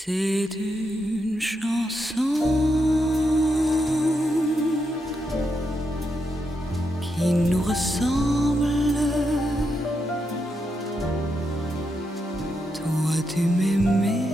C'est une chanson qui nous ressemble. Toi, tu m'aimais.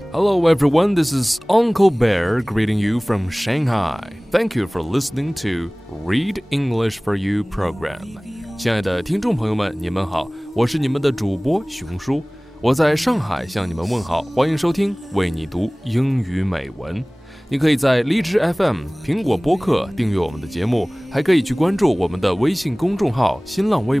Hello, everyone. This is Uncle Bear greeting you from Shanghai. Thank you for listening to Read English for You program. 亲爱的听众朋友们，你们好，我是你们的主播熊叔， 我在上海向你们问好，欢迎收听为你读英语美文。你可以在荔枝 FM、苹果播客订阅我们的节目，还可以去关注我们的微信公众号、新浪微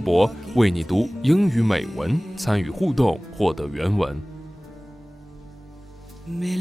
博“为你读英语美文”，参与互动，获得原文。Mais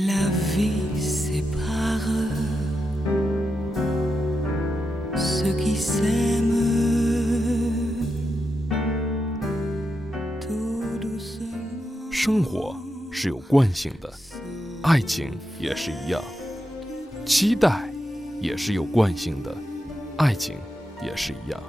生活是有惯性的，爱情也是一样，期待也是有惯性的，爱情也是一样。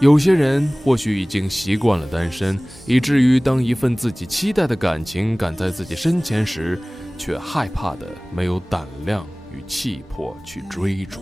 有些人或许已经习惯了单身，以至于当一份自己期待的感情赶在自己身前时，却害怕的没有胆量与气魄去追逐。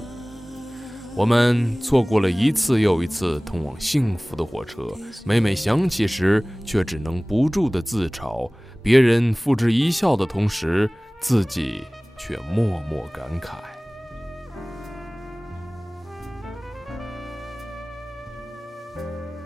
我们错过了一次又一次通往幸福的火车，每每想起时，却只能不住的自嘲。别人付之一笑的同时，自己却默默感慨。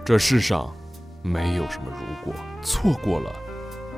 这世上没有什么如果，错过了，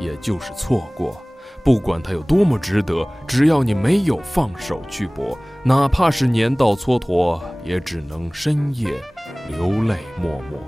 也就是错过。不管它有多么值得，只要你没有放手去搏，哪怕是年到蹉跎，也只能深夜流泪默默，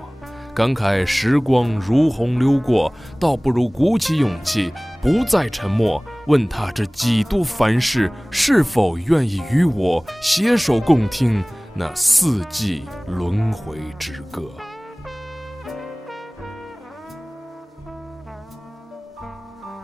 感慨时光如洪流过，倒不如鼓起勇气，不再沉默，问他这几度凡事，是否愿意与我携手共听那四季轮回之歌。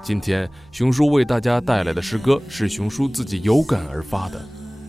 今天熊叔为大家带来的诗歌，是熊叔自己有感而发的，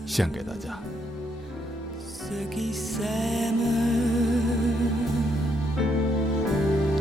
献给大家。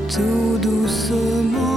to do so more。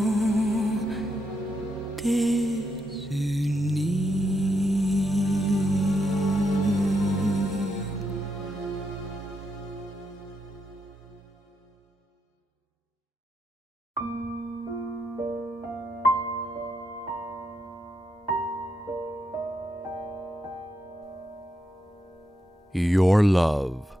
Your love.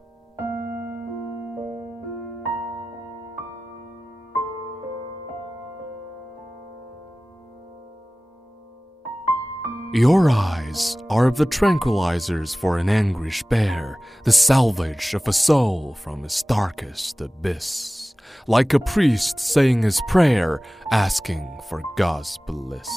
Your eyes are of the tranquilizers for an anguish bear, the salvage of a soul from its darkest abyss, like a priest saying his prayer, asking for God's bliss.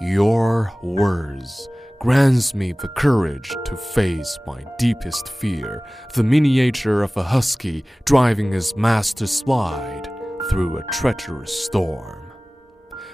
Your words grants me the courage to face my deepest fear, the miniature of a husky driving his master slide through a treacherous storm.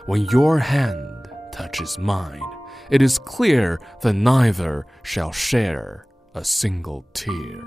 When your hand touches mine, it is clear that neither shall share a single tear.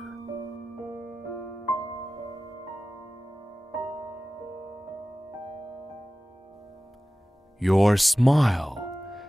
Your smile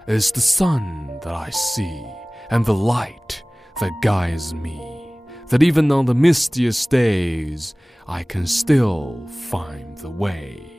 is the sun that I see, and the light that guides me, that even on the mistiest days I can still find the way.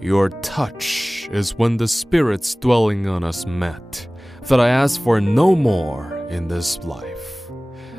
Your touch is when the spirits dwelling on us met, that I ask for no more in this life.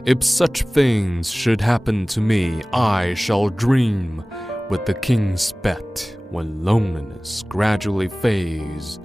If such things should happen to me, I shall dream with the king's bet when loneliness gradually fades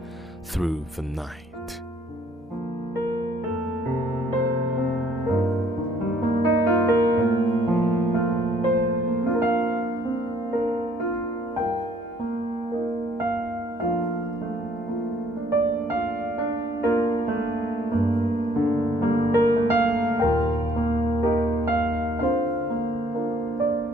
through the night.